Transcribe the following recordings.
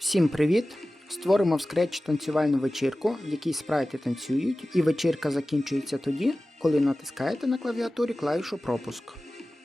Всім привіт! Створимо в Scratch танцювальну вечірку, в якій спрайти танцюють, і вечірка закінчується тоді, коли натискаєте на клавіатурі клавішу пропуск.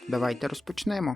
Давайте розпочнемо.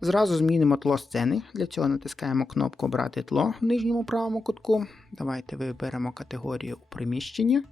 Зразу змінимо тло сцени. Для цього натискаємо кнопку Обрати тло в нижньому правому кутку. Давайте виберемо категорію у приміщенні.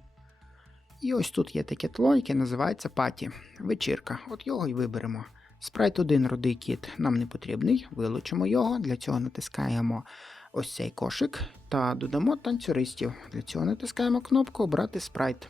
І ось тут є таке тло, яке називається паті. Вечірка. От його і виберемо. Спрайт 1 рудий кіт нам не потрібний, вилучимо його. Для цього натискаємо ось цей кошик та додамо танцюристів. Для цього натискаємо кнопку Обрати спрайт.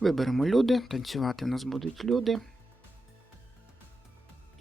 Виберемо люди, танцювати в нас будуть люди.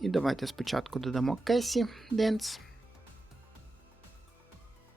І давайте спочатку додамо Кесі Денс.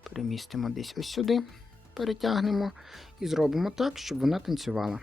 Перемістимо десь ось сюди, перетягнемо і зробимо так, щоб вона танцювала.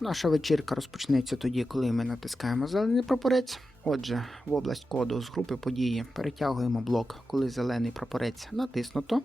Наша вечірка розпочнеться тоді, коли ми натискаємо зелений прапорець. Отже, в область коду з групи події перетягуємо блок, коли зелений прапорець натиснуто.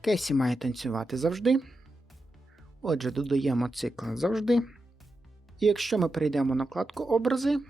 Кесі має танцювати завжди. Отже, додаємо цикл завжди. І якщо ми перейдемо на вкладку Образи,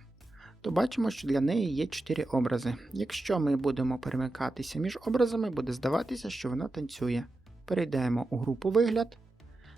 то бачимо, що для неї є 4 образи. Якщо ми будемо перемикатися між образами, буде здаватися, що вона танцює. Перейдемо у групу Вигляд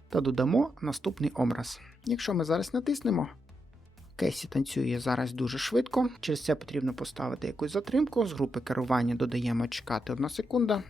та додамо наступний образ. Якщо ми зараз натиснемо, Кесі танцює зараз дуже швидко. Через це потрібно поставити якусь затримку. З групи керування додаємо чекати 1 секунда.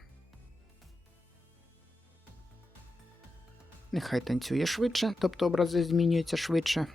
Нехай танцює швидше, тобто образи змінюються швидше.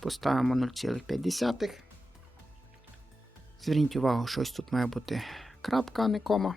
Поставимо 0,5. Зверніть увагу, що ось тут має бути крапка, а не кома.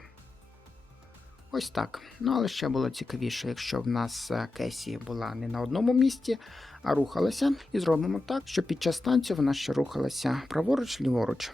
Ось так. Ну, але ще було цікавіше, якщо в нас е, Кесі була не на одному місці, а рухалася. І зробимо так, щоб під час танцю вона ще рухалася праворуч, ліворуч.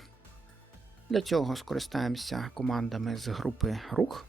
Для цього скористаємося командами з групи рух.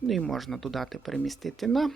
Ну і можна додати перемістити на.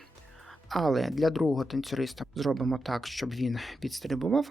Але для другого танцюриста зробимо так, щоб він підстрибував.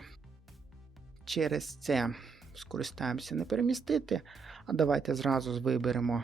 Через це скористаємося не перемістити. А давайте зразу виберемо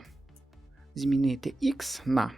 змінити X на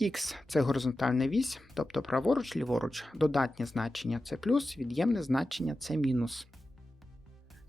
X це горизонтальна вісь, тобто праворуч, ліворуч, додатнє значення це плюс, від'ємне значення це мінус.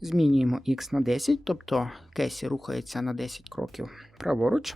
Змінюємо X на 10, тобто Кесі рухається на 10 кроків праворуч.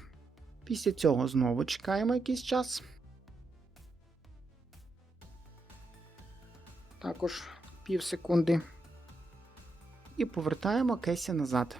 Після цього знову чекаємо якийсь час. Також пів секунди. І повертаємо Кесі назад.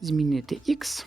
Змінити X.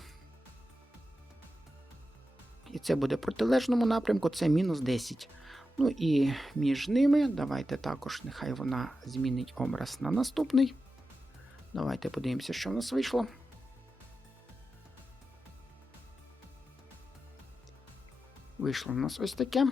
І це буде в протилежному напрямку, це мінус 10. Ну і між ними давайте також, нехай вона змінить образ на наступний. Давайте подивимося, що в нас вийшло. Вийшло в нас ось таке.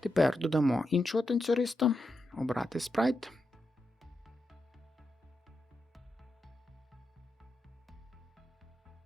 Тепер додамо іншого танцюриста, обрати спрайт.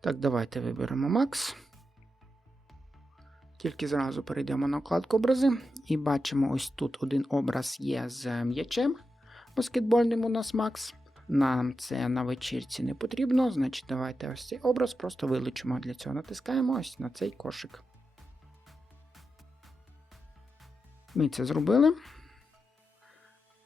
Так, давайте виберемо Макс. Тільки зразу перейдемо на вкладку образи і бачимо, ось тут один образ є з м'ячем баскетбольним у нас Макс. Нам це на вечірці не потрібно, значить, давайте ось цей образ просто вилучимо. Для цього натискаємо ось на цей кошик. Ми це зробили.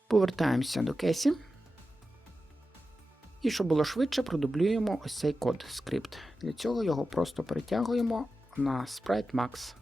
Повертаємося до Кесі. І щоб було швидше, продублюємо ось цей код скрипт. Для цього його просто перетягуємо на Sprite Max.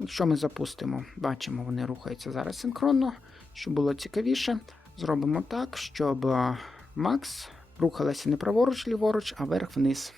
Якщо ми запустимо, бачимо, вони рухаються зараз синхронно. Щоб було цікавіше, зробимо так, щоб Max рухалася не праворуч, ліворуч, а вверх-вниз.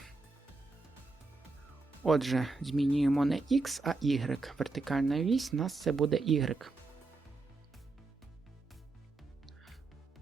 Отже, змінюємо не X, а Y. Вертикальна вісь, у нас це буде Y.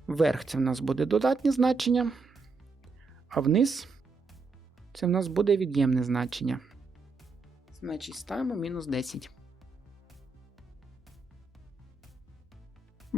Вверх це в нас буде додатнє значення, а вниз це в нас буде від'ємне значення. Значить, ставимо мінус 10.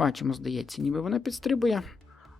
Бачимо, здається, ніби вона підстрибує.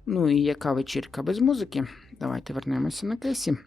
Ну і яка вечірка без музики? Давайте вернемося на кесі.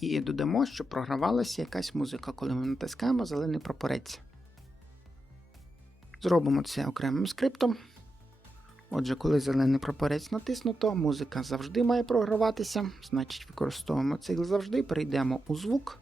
І додамо, що програвалася якась музика, коли ми натискаємо зелений прапорець. Зробимо це окремим скриптом. Отже, коли зелений прапорець натиснуто, музика завжди має програватися. Значить, використовуємо цикл завжди, перейдемо у звук.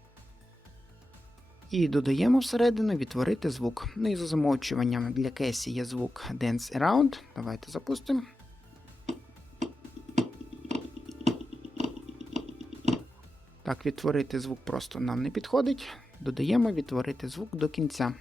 І додаємо всередину відтворити звук. Ну і за замовчуванням для Кесі є звук Dance Around. Давайте запустимо. Так, відтворити звук просто нам не підходить. Додаємо відтворити звук до кінця.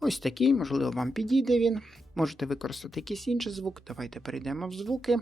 Ось такий, можливо, вам підійде він. Можете використати якийсь інший звук. Давайте перейдемо в звуки.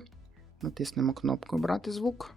Натиснемо кнопку Брати звук.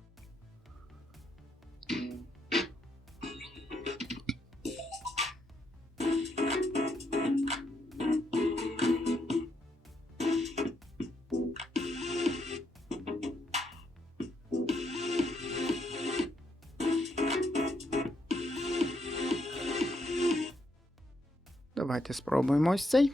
Давайте спробуємо ось цей.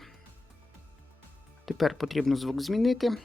Тепер потрібно звук змінити.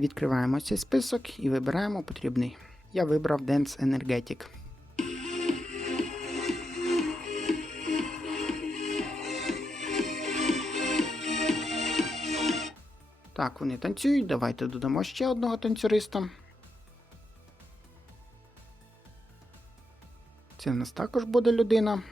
Відкриваємо цей список і вибираємо потрібний. Я вибрав Dance Energetic. Так, вони танцюють. Давайте додамо ще одного танцюриста. Це в нас також буде людина.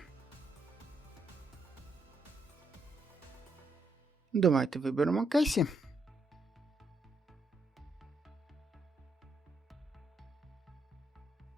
Давайте виберемо Кесі.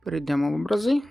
Перейдемо в образи.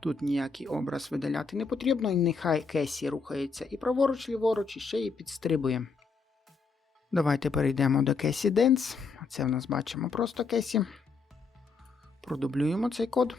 Тут ніякий образ видаляти не потрібно, і нехай Кесі рухається і праворуч, ліворуч, і ще її підстрибує. Давайте перейдемо до Кесі Dance. Це в нас бачимо просто Кесі. Продублюємо цей код.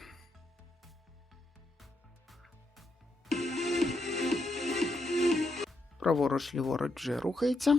Праворуч, ліворуч вже рухається.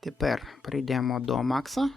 Тепер перейдемо до Макса.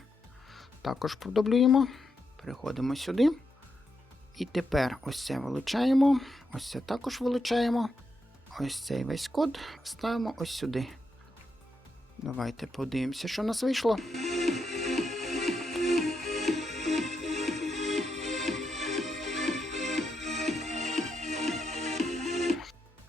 Також продублюємо. Переходимо сюди. І тепер ось це вилучаємо. Ось це також вилучаємо. Ось цей весь код ставимо ось сюди. Давайте подивимося, що у нас вийшло.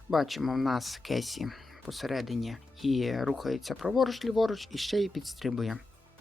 Бачимо, в нас Кесі посередині і рухається праворуч, ліворуч, і ще й підстрибує.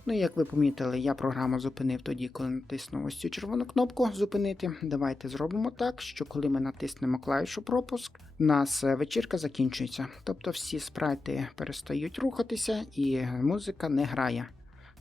Ну, і як ви помітили, я програму зупинив тоді, коли натиснув ось цю червону кнопку зупинити. Давайте зробимо так, що коли ми натиснемо клавішу пропуск, у нас е, вечірка закінчується. Тобто всі спрайти перестають рухатися і музика не грає.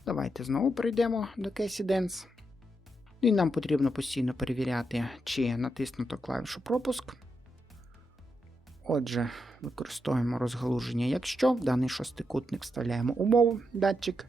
Давайте знову перейдемо до Casey Dance. І нам потрібно постійно перевіряти, чи натиснуто клавішу пропуск. Отже, використовуємо розгалуження, якщо в даний шостикутник вставляємо умову датчик.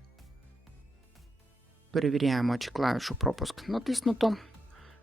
Перевіряємо, чи клавішу пропуск натиснуто.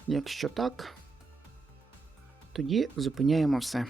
Якщо так, тоді зупиняємо все.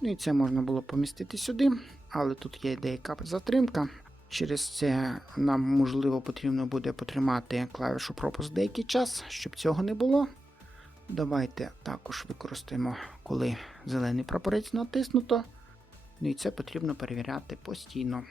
Ну і це можна було помістити сюди, але тут є деяка затримка. Через це нам, можливо, потрібно буде потримати клавішу пропуск деякий час, щоб цього не було. Давайте також використаємо, коли зелений прапорець натиснуто. Ну і це потрібно перевіряти постійно.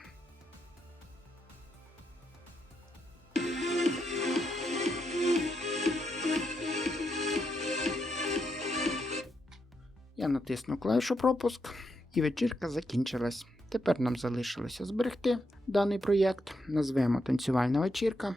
Я натисну клавішу пропуск і вечірка закінчилась. Тепер нам залишилося зберегти даний проєкт. Назвемо танцювальна вечірка.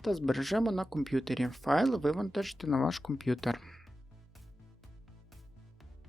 Та збережемо на комп'ютері. Файл вивантажити на ваш комп'ютер.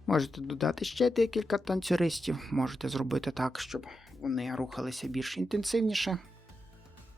Можете додати ще декілька танцюристів, можете зробити так, щоб вони рухалися більш інтенсивніше.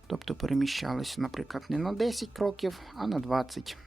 Тобто переміщалися, наприклад, не на 10 кроків, а на 20.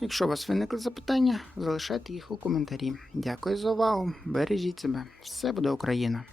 Якщо у вас виникли запитання, залишайте їх у коментарі. Дякую за увагу. Бережіть себе. Все буде Україна!